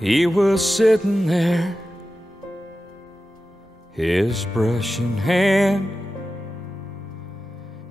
He was sitting there, his brush in hand,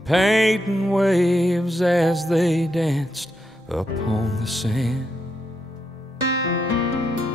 painting waves as they danced upon the sand.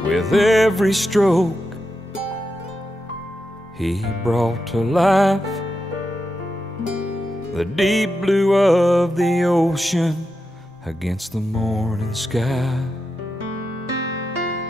With every stroke, he brought to life the deep blue of the ocean against the morning sky.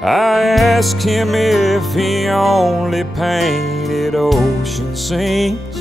I asked him if he only painted ocean scenes.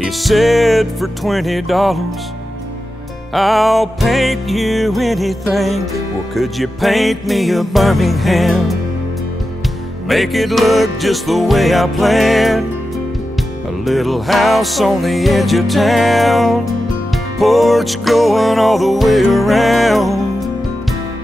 He said for twenty dollars, I'll paint you anything. Well, could you paint me a Birmingham? Make it look just the way I planned. A little house on the edge of town, porch going all the way around.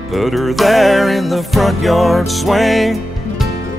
Put her there in the front yard swing.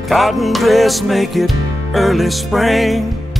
Cotton dress, make it early spring.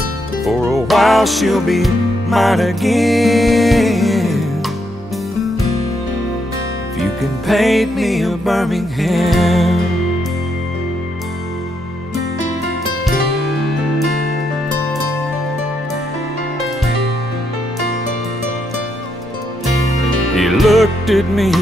For a while she'll be mine again. If you can paint me a Birmingham. He looked at me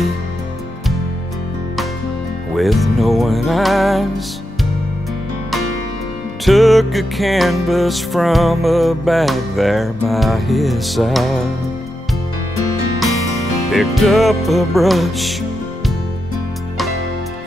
with knowing eyes. Took a canvas from a bag there by his side. Picked up a brush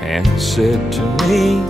and said to me,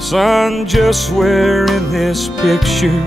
Son, just where in this picture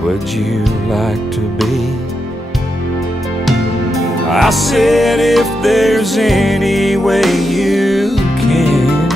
would you like to be? I said, if there's any way you can,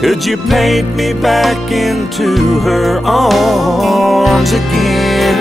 could you paint me back into her arms again?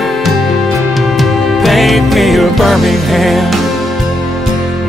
Paint me a Birmingham,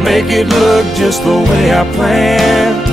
make it look just the way I planned.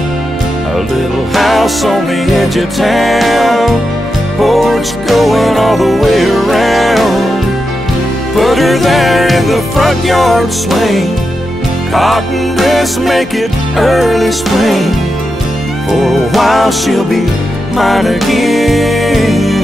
A little house on the edge of town, porch going all the way around. In the front yard swing. Cotton dress, make it early spring. For a while she'll be mine again.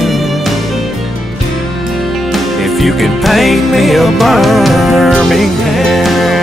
If you can paint me a Birmingham.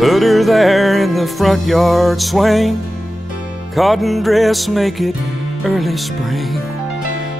Put her there in the front yard swing. Cotton dress, make it early spring.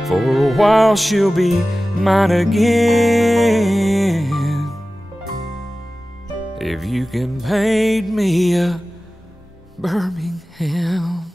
For a while she'll be mine again. If you can paint me a Birmingham.